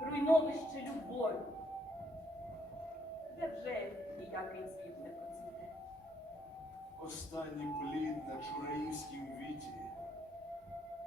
руйновище любові. Де вже ніякий цвіт не процвіте. Останній плід на чураївськім віті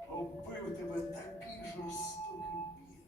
оббив тебе такий жорстокий біль.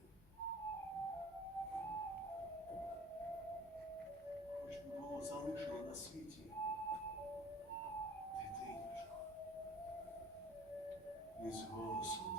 Хоч би було залишило на світі дитинішку із голосом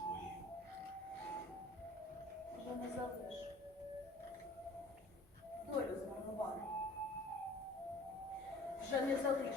Вже не залиш.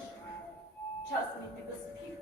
Час мій ти доспів.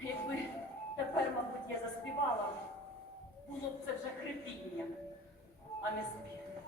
Якби тепер, мабуть, я заспівала, було б це вже хрипіння, а не спів.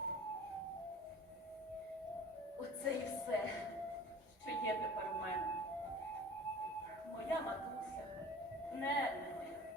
Оце і все, що є тепер в мене. Моя матуся. Не,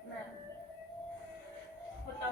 не не. Ота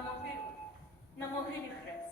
на могилі хрест,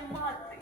не мати,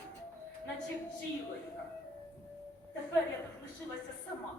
наче вчилонька. Тепер я тут лишилася сама.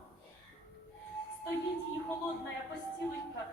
Стоїть її холодна я постіленька,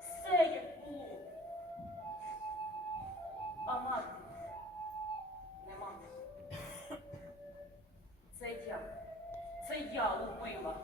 все як було. А мати нема. Це я, це я убила.